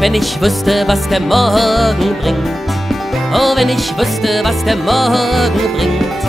wenn ich wüsste, was der Morgen bringt. Oh, wenn ich wüsste, was der Morgen bringt.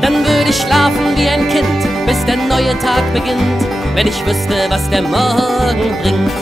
Dann würde ich schlafen wie ein Kind, bis der neue Tag beginnt. Wenn ich wüsste, was der Morgen bringt.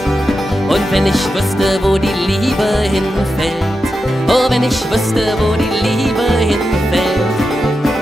Und wenn ich wüsste, wo die Liebe hinfällt. Oh, wenn ich wüsste, wo die Liebe hinfällt.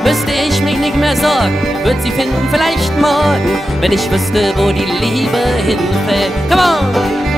Müsste ich mich nicht mehr sorgen, würd sie finden vielleicht morgen, wenn ich wüsste, wo die Liebe hinfällt. Come on!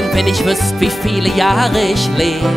Und wenn ich wüsste, wie viele Jahre ich lebe,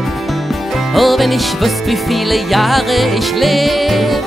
oh, wenn ich wüsste, wie viele Jahre ich lebe,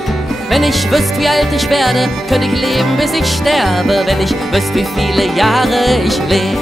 wenn ich wüsste, wie alt ich werde, könnte ich leben, bis ich sterbe, wenn ich wüsste, wie viele Jahre ich lebe.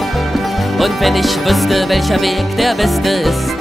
Und wenn ich wüsste, welcher Weg der beste ist,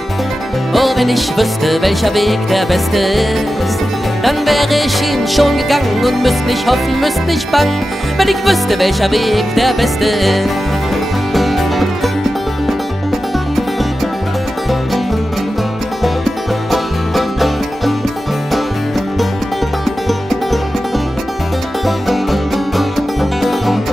oh, wenn ich wüsste, welcher Weg der beste ist, dann wäre ich ihn schon gegangen und müsste nicht hoffen, müsste nicht bangen, wenn ich wüsste, welcher Weg der beste ist.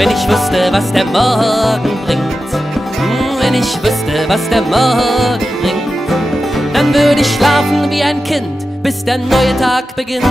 Wenn ich wüsste, was der Morgen bringt. Hm, wenn ich wüsste, was der Morgen bringt, dann würde ich schlafen wie ein Kind, bis der neue Tag beginnt.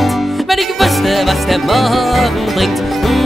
Wenn ich wüsste, was der Morgen bringt. Hm,